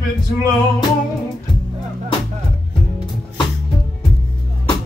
been too long.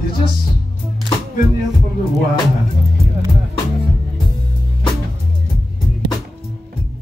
You just been here for a little while.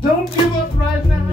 Don't give up right now.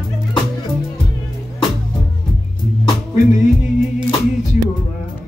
We need you around.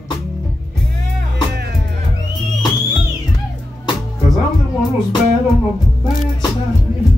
Cause I'm the one who's bad on the bad side.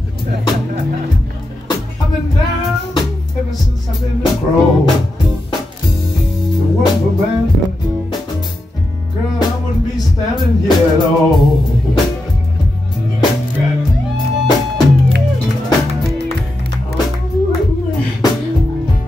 At all.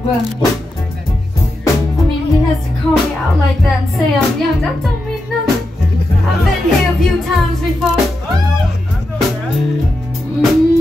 Well, I mean, he has to call me out like that and say I'm young. That don't mean nothing. I've been here a few times before. Mm.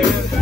Nobody.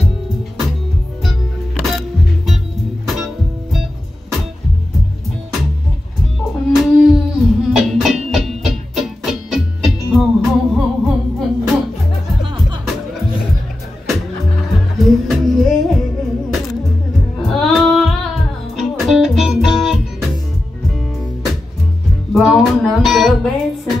Born on the bedside,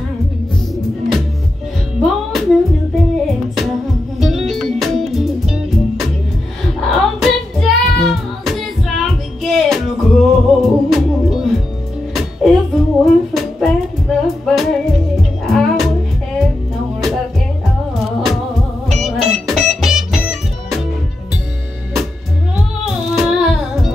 born on the bedside. I've been down since I began to grow. If it weren't for bad lovers.